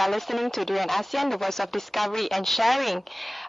are listening to Durian ASEAN, the voice of discovery and sharing.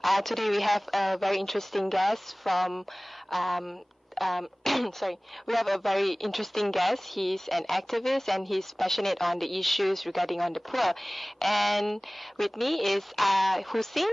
Uh, today we have a very interesting guest from. Um, um, sorry, we have a very interesting guest. He's an activist and he's passionate on the issues regarding on the poor. And with me is uh, Hussain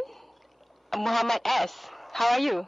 Muhammad S. How are you?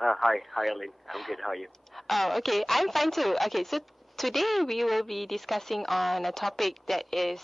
Uh, hi, hi, Arlene. I'm good. How are you? Oh, okay. I'm fine too. Okay, so today we will be discussing on a topic that is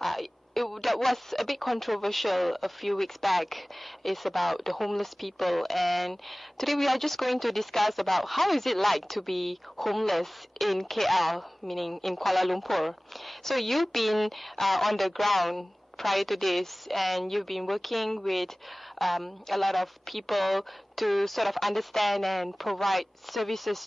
uh, it, that was a bit controversial a few weeks back. It's about the homeless people, and today we are just going to discuss about how is it like to be homeless in KL, meaning in Kuala Lumpur. So you've been uh, on the ground prior to this, and you've been working with um, a lot of people to sort of understand and provide services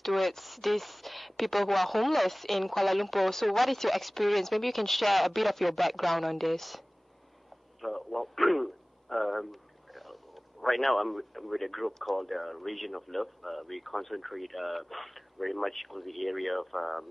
towards these people who are homeless in Kuala Lumpur. So, what is your experience? Maybe you can share a bit of your background on this. Uh, well, um, right now I'm with a group called uh, Region of Love. Uh, we concentrate uh, very much on the area of um,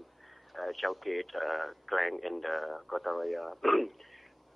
uh, Chowkit, uh, Klang, and uh, Kota Raya.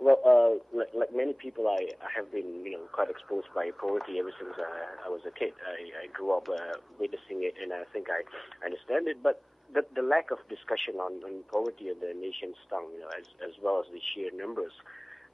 well, uh, like, like, many people, I, I have been, you know, quite exposed by poverty ever since I, I was a kid. I, I grew up uh, witnessing it, and I think I understand it. But the, the lack of discussion on, on poverty in the nation's tongue, you know, as, as well as the sheer numbers,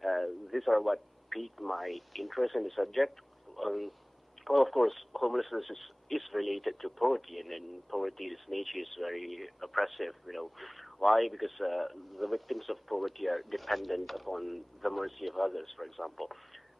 uh, these are what piqued my interest in the subject. Um, well, of course, homelessness is, is related to poverty, and poverty, its nature is very oppressive, you know. Why? Because uh, the victims of poverty are dependent upon the mercy of others, for example.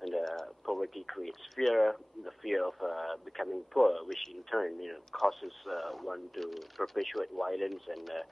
And uh, poverty creates fear, the fear of uh, becoming poor, which in turn, you know, causes uh, one to perpetuate violence and uh,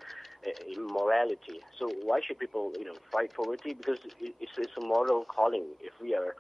immorality. So why should people, you know, fight poverty? Because it's, it's a moral calling. If we are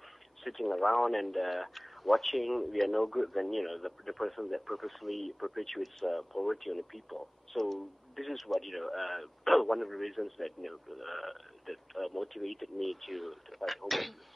sitting around and uh, watching, we are no good, then you know the, the person that purposely perpetuates poverty on the people. So this is what you know uh, one of the reasons that you know uh, that uh, motivated me to, to fight homelessness.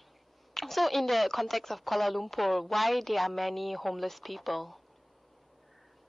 So, in the context of Kuala Lumpur, why there are many homeless people?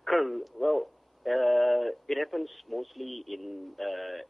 well, uh, it happens mostly in uh,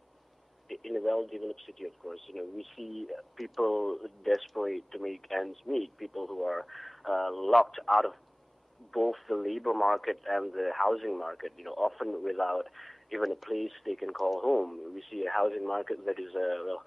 in a well-developed city, of course. You know, we see people desperate to make ends meet, people who are uh, locked out of both the labor market and the housing market. You know, often without even a place they can call home. We see a housing market that is uh, well,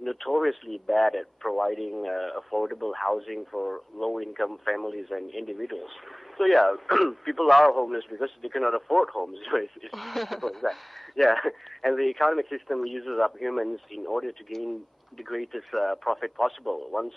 notoriously bad at providing uh, affordable housing for low-income families and individuals. So yeah, people are homeless because they cannot afford homes. it's, it's that. Yeah, and the economic system uses up humans in order to gain the greatest uh, profit possible. Once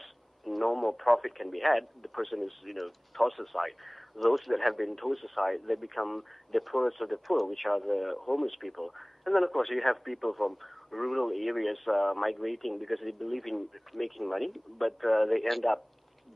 no more profit can be had, the person is you know tossed aside those that have been aside, they become the poorest of the poor, which are the homeless people. And then, of course, you have people from rural areas uh, migrating because they believe in making money, but uh, they end up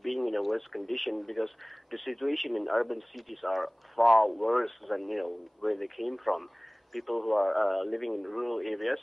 being in a worse condition because the situation in urban cities are far worse than you know where they came from. People who are uh, living in rural areas,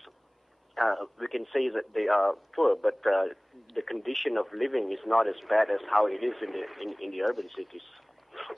uh, we can say that they are poor, but uh, the condition of living is not as bad as how it is in the in, in the urban cities.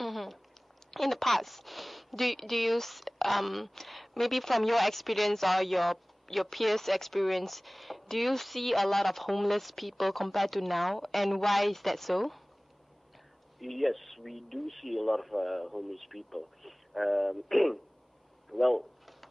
Mm-hmm. In the past, do do you um, maybe from your experience or your your peers' experience, do you see a lot of homeless people compared to now, and why is that so? Yes, we do see a lot of uh, homeless people. Um, well,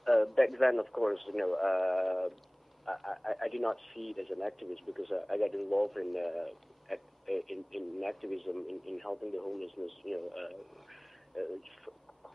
uh, back then, of course, you know, uh, I, I, I, did not see it as an activist because uh, I got involved in uh, in, in activism in, in helping the homelessness, you know, uh, uh,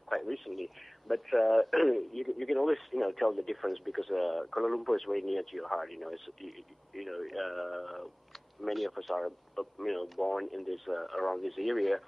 quite recently. But uh, you, you can always, you know, tell the difference because uh, Kuala Lumpur is very near to your heart. You know, it's, you, you know, uh, many of us are, you know, born in this uh, around this area.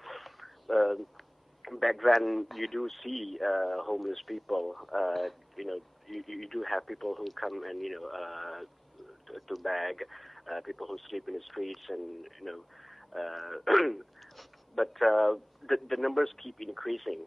Uh, back then, you do see uh, homeless people. Uh, you know, you, you do have people who come and you know uh, to, to beg uh, people who sleep in the streets, and you know, uh, but uh, the the numbers keep increasing,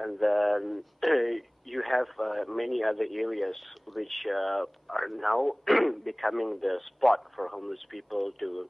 and then you have uh, many other areas which uh, are now becoming the spot for homeless people to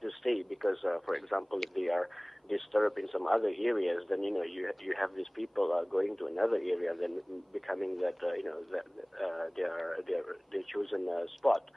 to stay because, for example, if they are disturbed in some other areas, then you know you you have these people uh, going to another area, then becoming that uh, you know that uh, their their their chosen uh, spot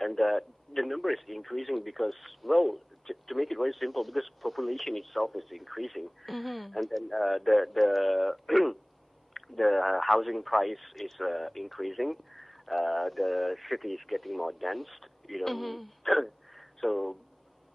and uh, the number is increasing because, well, to, to, make it very simple, because population itself is increasing, mm-hmm. and then uh, the the the housing price is uh, increasing. Uh, the city is getting more dense. You know, mm-hmm. so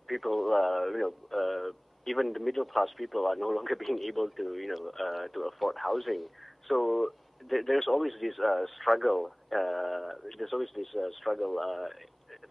people, uh, you know, uh, even the middle class people are no longer being able to, you know, uh, to afford housing. So th- there's always this uh, struggle. Uh, there's always this uh, struggle. Uh,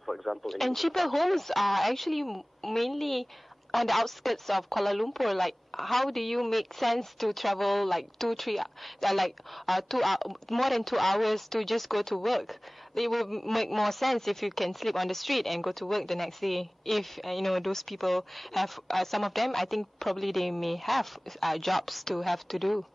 for example, and cheaper homes are actually mainly on the outskirts of Kuala Lumpur, like how do you make sense to travel like two, three, uh, like uh, two, uh, more than two hours to just go to work? It would make more sense if you can sleep on the street and go to work the next day. If you know those people have some of them, I think probably they may have jobs to have to do.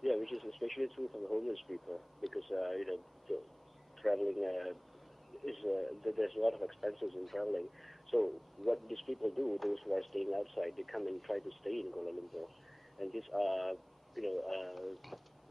Yeah, which is especially true for the homeless people because uh, you know traveling uh, is uh, there's a lot of expenses in traveling. So what these people do, those who are staying outside, they come and try to stay in Kuala Lumpur, and these are you know uh,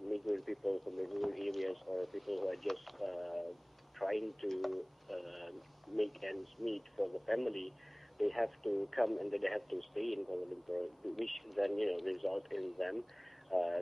migrant people from the rural areas or people who are just uh, trying to uh, make ends meet for the family. They have to come and they have to stay in Kuala Lumpur, which then you know result in them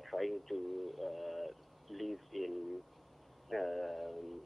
trying to uh, live in um,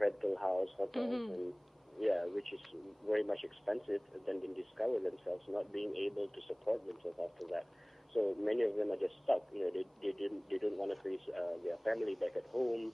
rental house hotels mm-hmm. and yeah, which is very much expensive, and then they discover themselves not being able to support themselves after that. So many of them are just stuck. You know, they, they didn't they don't want to face uh, their family back at home.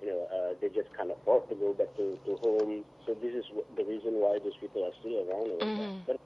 You know, uh, they just can't afford to go back to, to home. So this is the reason why those people are still around. Mm-hmm. But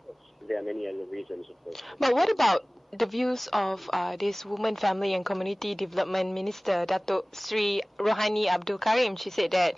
there are many other reasons, of course. But what about the views of uh, this Women, Family and Community Development Minister, Dato Sri Rohani Abdul Karim? She said that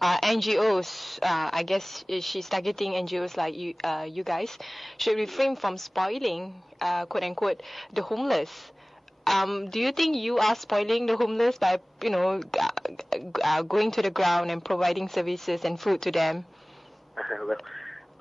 uh, NGOs, uh, I guess she's targeting NGOs like you, uh, you guys, should refrain from spoiling, uh, quote unquote, the homeless. Um, do you think you are spoiling the homeless by, you know, uh, going to the ground and providing services and food to them? well,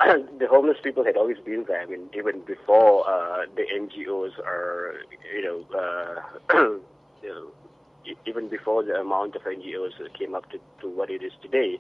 the homeless people had always been there. I mean, even before uh, the NGOs are, you know, uh, you know, even before the amount of NGOs came up to, to what it is today.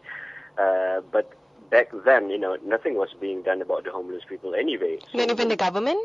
Uh, but back then, you know, nothing was being done about the homeless people anyway. So not even the government.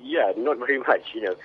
Yeah, not very much. You know,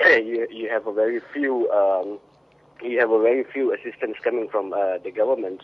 you you have a very few. Um, you have a very few assistance coming from uh, the government.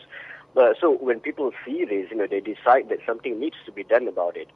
But so when people see this, you know, they decide that something needs to be done about it.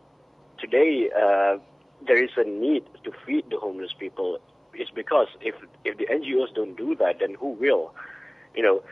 Today, uh, there is a need to feed the homeless people. It's because if if the NGOs don't do that, then who will? You know,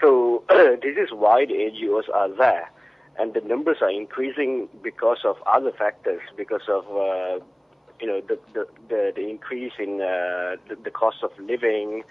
so this is why the NGOs are there, and the numbers are increasing because of other factors, because of uh, you know the the the, the increase in uh, the, the cost of living,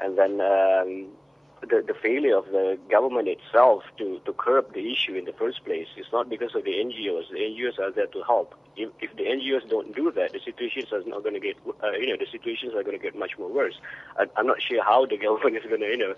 and then um, the, the failure of the government itself to, to curb the issue in the first place. It's not because of the NGOs. The NGOs are there to help. If, if the NGOs don't do that, the situations are not going to get, uh, you know, the situations are going to get much more worse. I, I'm not sure how the government is going to, you know,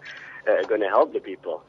uh, going to help the people.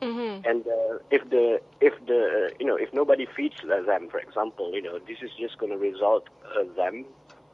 Mm-hmm. And uh, if the if the uh, you know if nobody feeds them, for example, you know, this is just going to result uh, them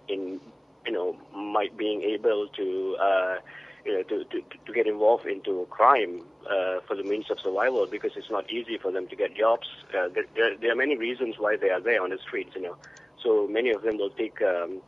in you know might being able to uh, you know, to, to, to get involved into crime uh, for the means of survival because it's not easy for them to get jobs. Uh, there, there, are many reasons why they are there on the streets, you know. So many of them will take, um,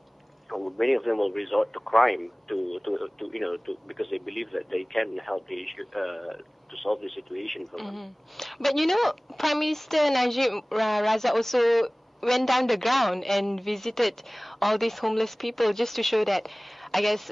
many of them will resort to crime to, to, to you know, to, because they believe that they can help the issue, uh, to solve the situation for mm-hmm. them. But you know, Prime Minister Najib Razak also went down the ground and visited all these homeless people just to show that, I guess,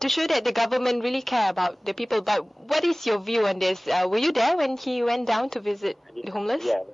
to show that the government really care about the people. But what is your view on this? Uh, were you there when he went down to visit the homeless? Yeah.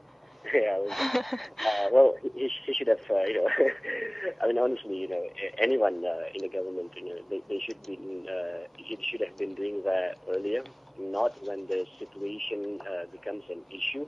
Yeah, uh, well, he, he should have, uh, you know, I mean, honestly, you know, anyone uh, in the government, you know, they, they should be, uh, he should have been doing that earlier, not when the situation uh, becomes an issue,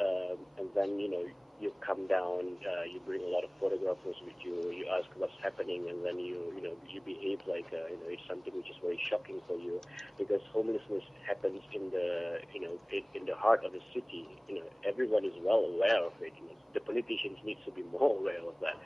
um, and then, you know, you come down, uh, you bring a lot of photographers with you, you ask what's happening, and then you, you know, you behave like, uh, you know, it's something which is very shocking for you, because homelessness happens in the, you know, in, the heart of the city. You know, everyone is well aware of it. You know, the politicians need to be more aware of that.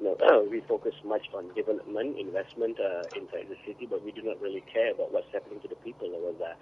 You know, we focus much on development, investment uh, inside the city, but we do not really care about what's happening to the people over there.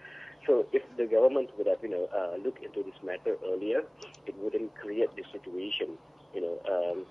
So if the government would have, you know, uh, looked into this matter earlier, it wouldn't create this situation. You know, um,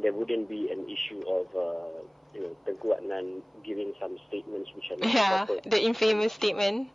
there wouldn't be an issue of, uh, you know, Tengku Adnan giving some statements which are not Yeah, proper. the infamous statement.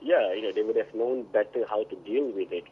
Yeah, you know, they would have known better how to deal with it,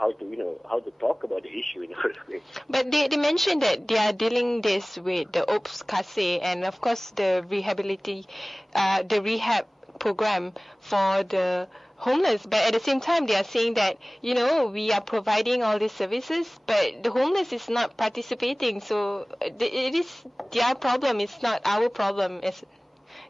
how to, you know, how to talk about the issue in the first place. But they, they mentioned that they are dealing this with the Ops Qaseh and of course the rehability, uh, the rehab program for the homeless. But at the same time, they are saying that you know we are providing all these services, but the homeless is not participating. So uh, it is their problem. It's not our problem. It's,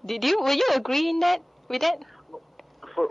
did you will you agree in that with that?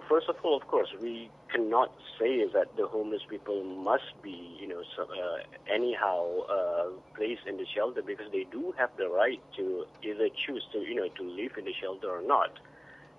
First of all, of course, we cannot say that the homeless people must be, you know, so, uh, anyhow uh, placed in the shelter because they do have the right to either choose to, you know, to live in the shelter or not.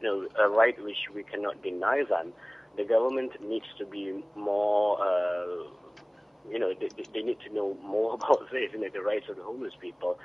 You know, a right which we cannot deny them. The government needs to be more, uh, you know, they, they- need to know more about this, you know, the rights of the homeless people.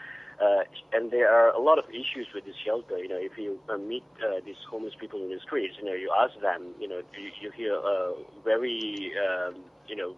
Uh, and there are a lot of issues with this shelter. You know, if you uh, meet uh, these homeless people in the streets, you know, you ask them, you know, you, you hear uh, very, um, you know,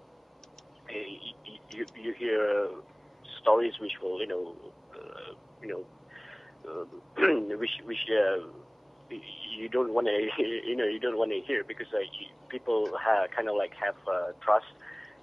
you, you, you hear stories which will, you know, uh, you know, uh, which which uh, you don't want to, you know, you don't want to hear because uh, you, people kind of like have uh, trust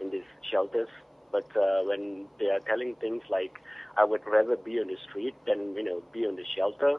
in these shelters. But uh, when they are telling things like, "I would rather be on the street than you know be on the shelter,"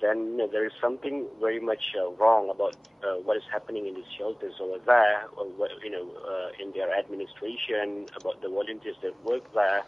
then you know, there is something very much uh, wrong about uh, what is happening in these shelters over there, or what, you know, uh, in their administration, about the volunteers that work there,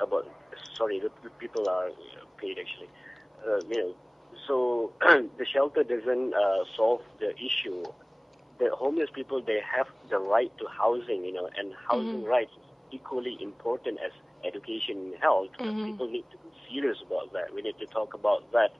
about sorry, the people are paid actually, uh, you know. So the shelter doesn't uh, solve the issue. The homeless people they have the right to housing, you know, and housing Mhm. rights is equally important as education and health. Mhm. People need to be serious about that. We need to talk about that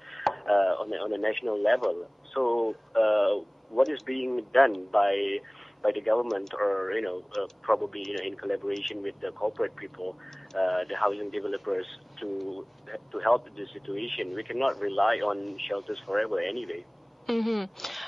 uh, on a, on a national level. So uh, what is being done by by the government, or you know, uh, probably you know, in collaboration with the corporate people, uh, the housing developers, to to help the situation. We cannot rely on shelters forever anyway. Mm-hmm.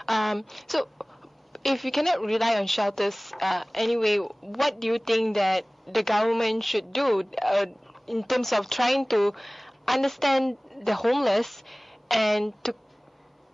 Um, so, if you cannot rely on shelters uh, anyway, what do you think that the government should do uh, in terms of trying to understand the homeless and to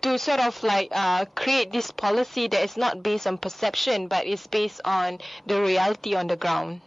to sort of like uh, create this policy that is not based on perception but is based on the reality on the ground?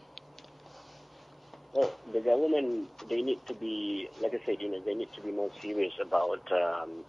Well, the government they need to be, like I said, you know, they need to be more serious about um,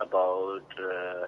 about uh,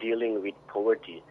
dealing with poverty.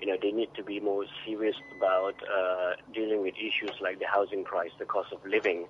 You know, they need to be more serious about uh, dealing with issues like the housing price, the cost of living,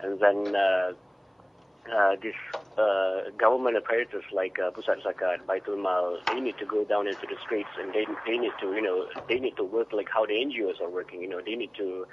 and then uh, uh, this uh, government apparatus like uh, Pusat Zakat, Baitul Mal, they need to go down into the streets and they they need to you know they need to work like how the NGOs are working. You know, they need to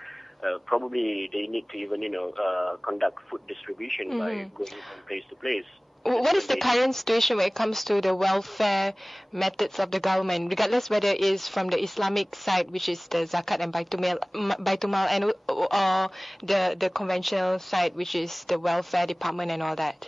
uh, probably they need to even you know uh, conduct food distribution by Mhm. going from place to place. Wh- What is the current situation when it comes to the welfare methods of the government, regardless whether it is from the Islamic side, which is the zakat and baitul baitumal, and or the the conventional side, which is the welfare department and all that?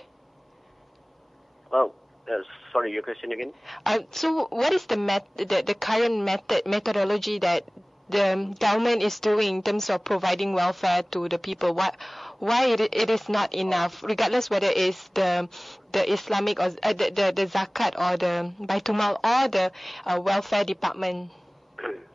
Oh, uh, sorry, your question again. Uh, so, what is the met the, the current method methodology that the government is doing in terms of providing welfare to the people? Why why it, it is not enough, regardless whether it's the the Islamic or uh, the, the the zakat or the baitumal or the uh, welfare department?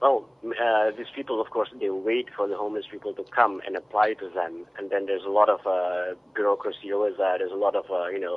Well, uh, these people, of course, they wait for the homeless people to come and apply to them, and then there's a lot of uh, bureaucracy over there. There's a lot of, uh, you know,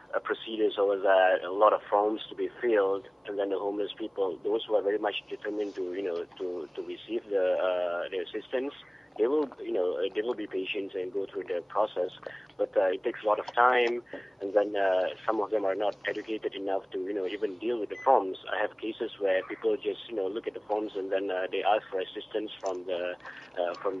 uh, procedures over there, a lot of forms to be filled, and then the homeless people, those who are very much determined to, you know, to to receive the uh, the assistance, they will, you know, uh, they will be patient and go through the process. But uh, it takes a lot of time, and then uh, some of them are not educated enough to, you know, even deal with the forms. I have cases where people just, you know, look at the forms and then uh, they ask for assistance from the uh, from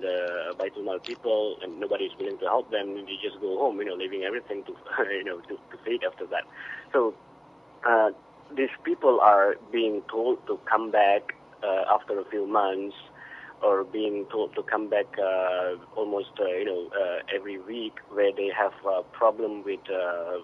the Baitul Mal people, and nobody is willing to help them. They just go home, you know, leaving everything to, you know, to, to fate after that. So uh, these people are being told to come back uh, after a few months or being told to come back uh, almost uh, you know uh, every week, where they have a problem with uh, uh,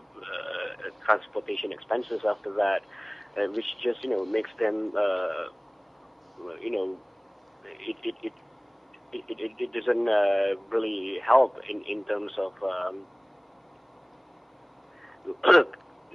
transportation expenses after that, uh, which just you know makes them uh, you know it it it. It, it, it doesn't uh, really help in, in terms of um,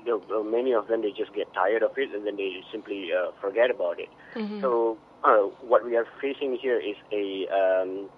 you know, many of them they just get tired of it and then they simply uh, forget about it. Mm-hmm. So uh, what we are facing here is a um,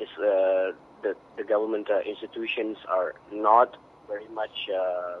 is uh, the the government uh, institutions are not very much uh,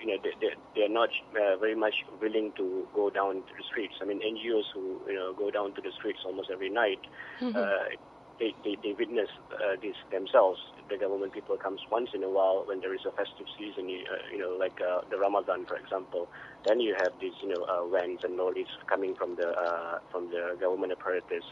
you know they they they're not uh, very much willing to go down to the streets. I mean NGOs who you know go down to the streets almost every night. Mhm. Uh, they, they, they witness uh, this themselves. The government people comes once in a while when there is a festive season, you, uh, you know, like uh, the Ramadan, for example. Then you have these, you know, uh, vans and lorries coming from the uh, from the government apparatus,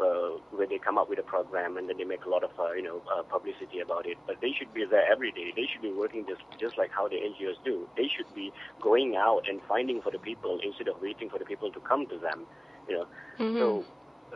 uh, where they come up with a program and then they make a lot of, uh, you know, uh, publicity about it. But they should be there every day. They should be working just just like how the NGOs do. They should be going out and finding for the people instead of waiting for the people to come to them. You know, Mhm. so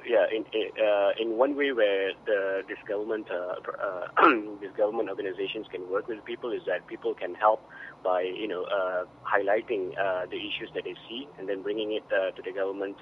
yeah, in uh, in one way where the this government uh, uh, these government organizations can work with people is that people can help by you know uh, highlighting uh, the issues that they see and then bringing it to the government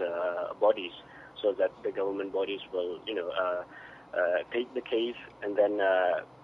bodies so that the government bodies will you know take the case and then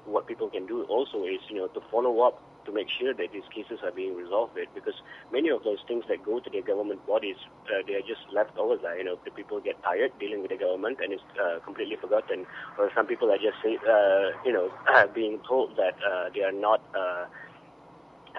what people can do also is you know to follow up to make sure that these cases are being resolved with because many of those things that go to the government bodies uh, they are just left over there you know the people get tired dealing with the government and it's uh, completely forgotten. Or some people are just uh, you know being told that uh, they are not uh,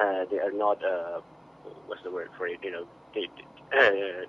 uh, they are not uh, what's the word for it you know they, uh,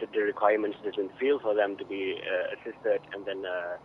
the, the requirements doesn't feel for them to be uh, assisted and then uh,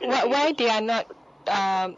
know, why, they why they are not um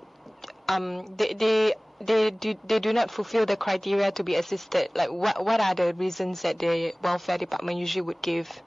um they they they do they do not fulfill the criteria to be assisted like what what are the reasons that the welfare department usually would give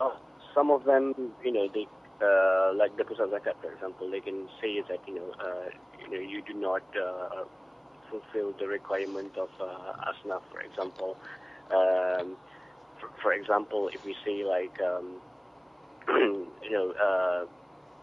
Uh, some of them, you know, they uh, like the Pusat Zakat, for example, they can say that you know, uh, you know, you do not uh, fulfill the requirement of uh, ASNAF, for example. Um, for, for example, if we say like, um, you know, uh,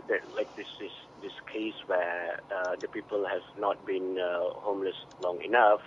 that, like this this this case where uh, the people has not been uh, homeless long enough,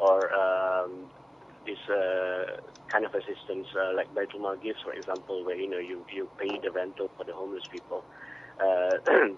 or um, this uh, kind of assistance, uh, like Baitul gives, for example, where you know you you pay the rental for the homeless people. Uh,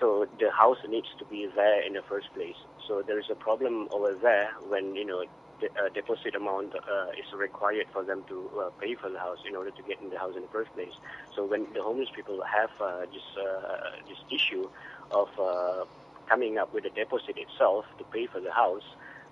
so the house needs to be there in the first place. So there is a problem over there when you know the uh, deposit amount uh, is required for them to uh, pay for the house in order to get in the house in the first place. So when the homeless people have uh, this uh, this issue of uh, coming up with a deposit itself to pay for the house,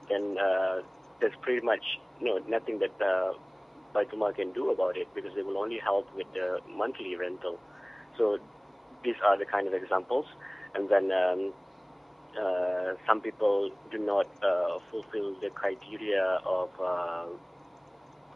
then there's pretty much you know nothing that uh, can do about it because they will only help with the monthly rental. So these are the kind of examples, and then. Um, uh, some people do not uh, fulfill the criteria of, uh,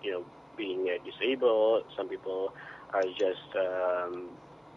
you know, being uh, disabled. Some people are just um,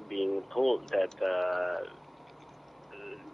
being told that, uh,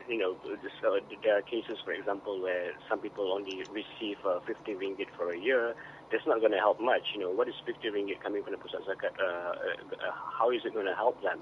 you know, uh, there are cases, for example, where some people only receive uh, 50 ringgit for a year. That's not going to help much. You know, what is 50 ringgit coming from the Pusat Zakat? Uh, how is it going to help them?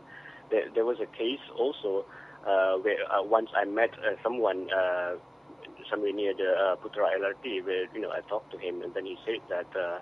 There, there was a case also uh, where uh, once I met uh, someone uh, somewhere near the uh, Putra LRT where you know I talked to him and then he said that uh,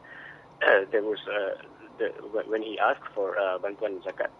there was uh, the, when- he asked for uh, bantuan zakat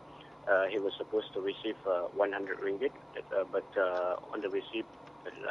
uh, he was supposed to receive uh, 100 ringgit uh, but uh, on the receipt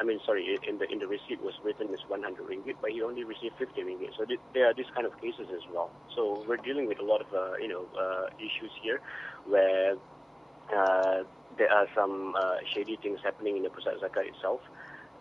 I mean sorry in the in the receipt was written as 100 ringgit but he only received 50 ringgit. So th- there are these kind of cases as well. So we're dealing with a lot of uh, you know uh, issues here where uh, there are some uh, shady things happening in the Pusat Zakat itself.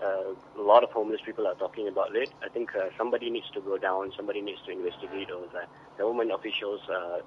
Uh, a lot of homeless people are talking about it. I think uh, somebody needs to go down. Somebody needs to investigate over the Government officials, uh,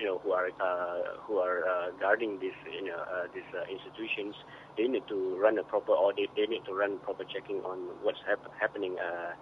you know, who are uh, who are uh, guarding these, you know, uh, these uh, institutions, they need to run a proper audit. They need to run proper checking on what's hap- happening. Uh,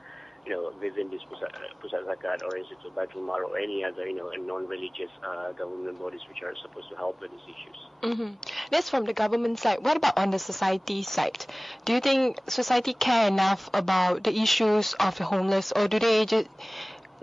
you know, within this Pusat, uh, Zakat or Institute Baitul Mal or any other, you know, non-religious uh, government bodies which are supposed to help with these issues. Mm-hmm. That's from the government side. What about on the society side? Do you think society care enough about the issues of the homeless, or do they just,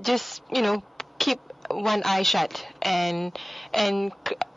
just you know, keep one eye shut and and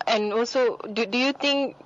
and also do, do you think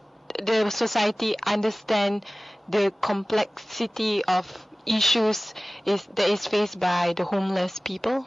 the society understand the complexity of issues is that is faced by the homeless people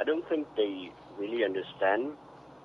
I don't think they really understand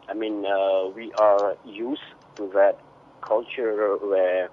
I mean uh, we are used to that culture where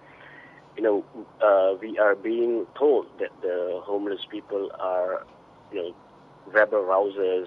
you know uh, we are being told that the homeless people are you know rebel rousers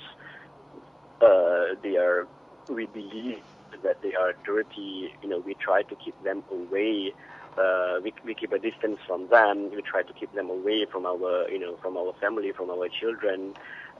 uh, they are we believe that they are dirty. You know, we try to keep them away. Uh, we, we keep a distance from them. We try to keep them away from our, you know, from our family, from our children,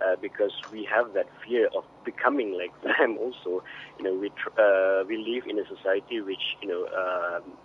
uh, because we have that fear of becoming like them. Also, you know, we tr- uh, we live in a society which, you know, um,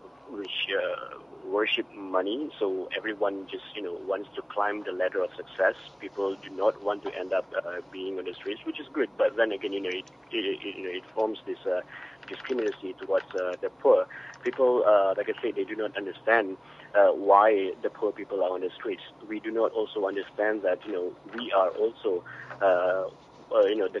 which uh, worship money. So everyone just you know wants to climb the ladder of success. People do not want to end up uh, being on the streets, which is good. But then again, you know, it it, it, you know, it forms this uh, discriminacy towards uh, the poor. People, uh, like I say, they do not understand uh, why the poor people are on the streets. We do not also understand that you know we are also. Uh, uh, you know the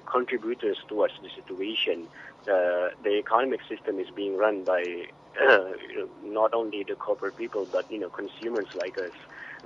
contributors towards the situation. Uh, the economic system is being run by uh, you know, not only the corporate people, but you know, consumers like us.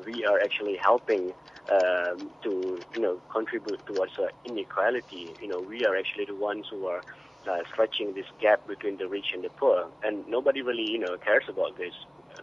We are actually helping um, to you know contribute towards uh, inequality. You know, we are actually the ones who are uh, stretching this gap between the rich and the poor, and nobody really you know cares about this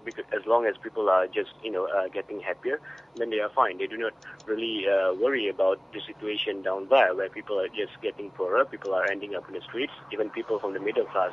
because as long as people are just you know uh, getting happier, then they are fine. They do not really uh, worry about the situation down there where people are just getting poorer. People are ending up in the streets. Even people from the middle class,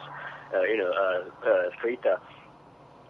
uh, you know, uh, uh, straighter,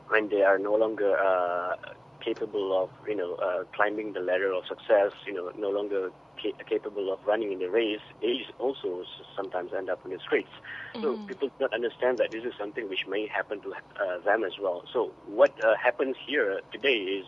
when they are no longer uh, capable of you know uh, climbing the ladder of success, you know, no longer ca- capable of running in the race, they also sometimes end up in the streets. Mm-hmm. So people do not understand that this is something which may happen to uh, them as well. So what uh, happens here today is.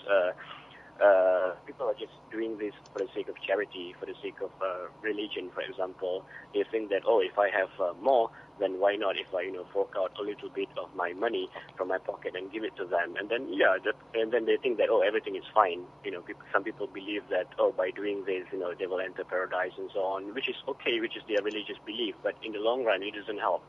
Uh, people are just doing this for the sake of charity, for the sake of uh, religion, for example. They think that, oh, if I have uh, more, then why not if I, you know, fork out a little bit of my money from my pocket and give it to them? And then, yeah, that, and then they think that, oh, everything is fine. You know, people, some people believe that, oh, by doing this, you know, they will enter paradise and so on, which is okay, which is their religious belief. But in the long run, it doesn't help.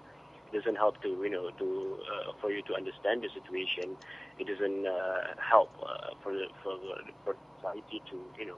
It doesn't help to, you know, to uh, for you to understand the situation. It doesn't uh, help uh, for the, for the for society to, you know,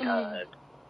mm.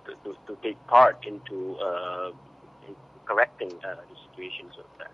to, to, to take part into uh, correcting uh, the situations of that.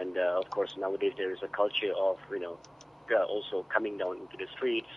And uh, of course, nowadays there is a culture of you know uh, also coming down into the streets,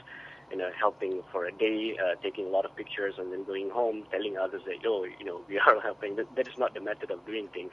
you know, helping for a day, uh, taking a lot of pictures, and then going home, telling others that oh, you know, we are helping. That, that is not the method of doing things.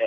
Uh,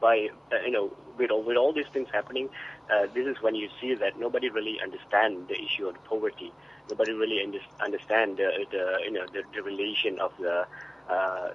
by uh, you know, with all with all these things happening, uh, this is when you see that nobody really understands the issue of poverty. Nobody really under, understand the, the you know the, the relation of the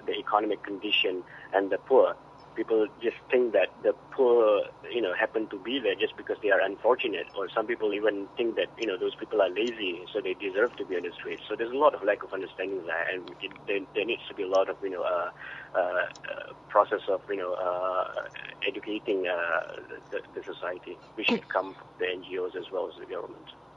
the economic condition and the poor. People just think that the poor, you know, happen to be there just because they are unfortunate, or some people even think that you know those people are lazy, so they deserve to be on the streets. So there's a lot of lack of understanding there, and it, there, there, needs to be a lot of you know uh, uh, uh process of you know uh, educating uh, the, the, society, which should come from the NGOs as well as the government.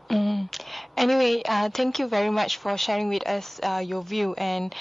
Mm. Anyway, thank you very much for sharing with us your view and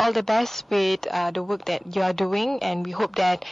all the best with uh, the work that you are doing, and we hope that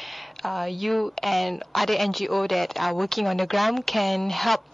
uh, you and other NGO that are working on the ground can help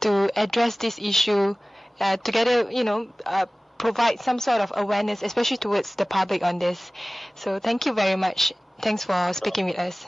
to address this issue uh, together. You know, uh, provide some sort of awareness, especially towards the public on this. So, thank you very much. Thanks for speaking with us.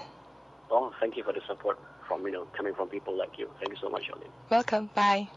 Well, thank you for the support from you know coming from people like you. Thank you so much, Arlene. Welcome. Bye.